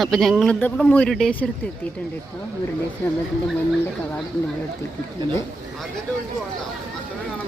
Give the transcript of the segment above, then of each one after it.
അപ്പം ഞങ്ങൾ ഇവിടെ മുരുടേശ്വരത്ത് എത്തിയിട്ടുണ്ട് കേട്ടോ. മുരുടേശ്വരം അമ്പലത്തിന്റെ മുന്നിന്റെ കവാടത്തിന്റെ മുകളിൽ എത്തിയിട്ടുണ്ട്.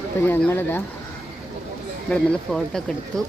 അപ്പം ഞങ്ങളിതാ ഇവിടെ നല്ല ഫോട്ടോ ഒക്കെ എടുത്തു.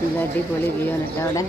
നല്ല അടിപൊളി വ്യൂ അവിടെ.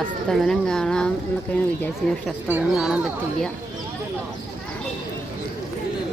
അസ്തമനം കാണാം എന്നൊക്കെയാണ് വിചാരിച്ചത് പക്ഷെ അസ്തമനം കാണാൻ പറ്റില്ല.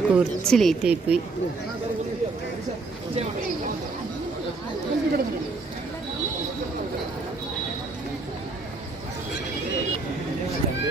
കുറച്ച് ലേറ്റ്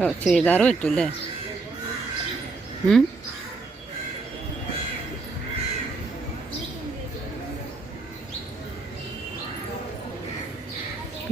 ഓ ചുരിദാറ് പറ്റൂലേ ഉം?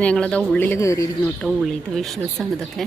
ഞങ്ങളത് ഉള്ളിൽ കയറിയിരിക്കുന്നു കേട്ടോ. ഉള്ളിലത്തെ വിഷ്വൽസാണ് ഇതൊക്കെ.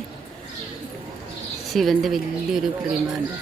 ശിവന്റെ വലിയൊരു പ്രതിമയുണ്ട്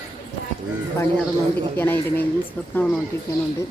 പണി നടന്നുകൊണ്ടിരിക്കാനായിട്ട് മെയിന്റനൻസ് ഒക്കെ നടന്നുകൊണ്ടിരിക്കാനുണ്ട്.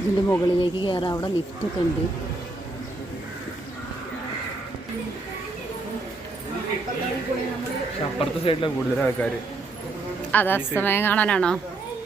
ഇതിന്റെ മുകളിലേക്ക് കയറാം അവിടെ ലിഫ്റ്റൊക്കെ ഉണ്ട്. അപ്പുറത്തെ കൂടുതൽ ആൾക്കാർ അത് അസ്തമയം കാണാനാണോ?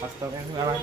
അസ്തമയം കാണാൻ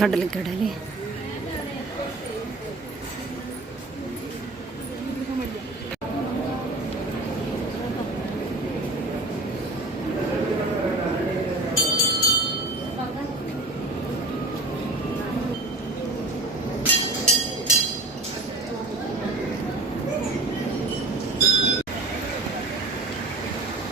കടൽ കടൽ.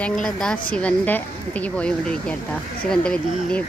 ഞങ്ങളിതാ ശിവന്റെ അടുത്തേക്ക് പോയിക്കൊണ്ടിരിക്കുക കേട്ടോ ശിവന്റെ വലിയ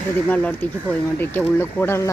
പ്രതിമ ഉള്ളിടത്തേക്ക് പോയിക്കൊണ്ടിരിക്കുക. ഉള്ളിൽ കൂടെ ഉള്ള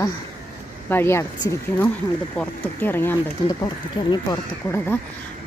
വഴി അടച്ചിരിക്കുന്നു. ഞങ്ങളിത് പുറത്തേക്ക് ഇറങ്ങി അമ്പലത്തിന്റെ പുറത്തേക്ക് ഇറങ്ങി പുറത്തു കൂടെ ഇതാ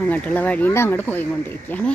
അങ്ങോട്ടുള്ള വഴിയുണ്ട് അങ്ങോട്ട് പോയിക്കൊണ്ടിരിക്കുകയാണേ.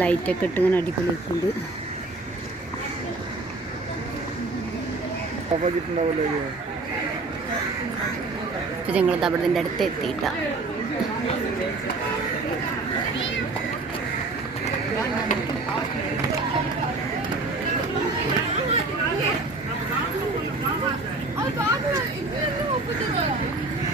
ലൈറ്റൊക്കെ ഇട്ട് ഇങ്ങനെ അടിപൊളിയാക്കുന്നുണ്ട് ഇപ്പം ഞങ്ങൾ അവിടെ അടുത്ത് എത്തിയിട്ടാ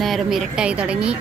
നേരം ഇരുട്ടായി തുടങ്ങി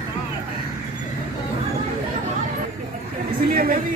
इसलिए मैं भी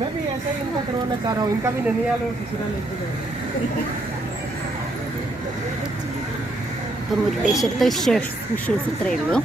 मैं भी ऐसा ही इनका करवाना चाह रहा हूँ इनका भी ननियाल और ससुराल അപ്പം ഒരു ടീഷർട്ട് ഷൂസ് ഇത്രയേ ഉള്ളൂ.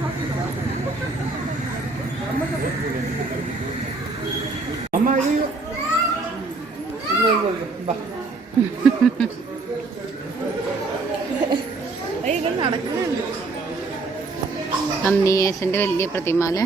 അന്നിയേശന്റെ വലിയ പ്രതിമ അല്ലേ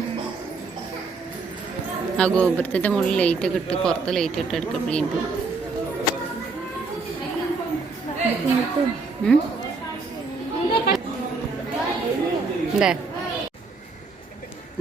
ആ ഗോപുരത്തിന്റെ മുകളിൽ ലൈറ്റ് ഒക്കെ ഇട്ട് പുറത്ത് ലൈറ്റ് ഇട്ട് എടുക്കുമ്പോഴേക്കും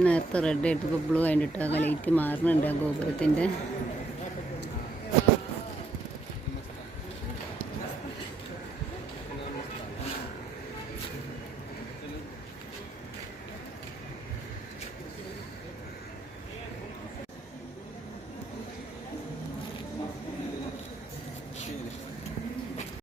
നേരത്തെ റെഡ് ആയിട്ട് ബ്ലൂ ആയിട്ട് ആ ലൈറ്റ് മാറുന്നുണ്ട് ആ ഗോപുരത്തിന്റെ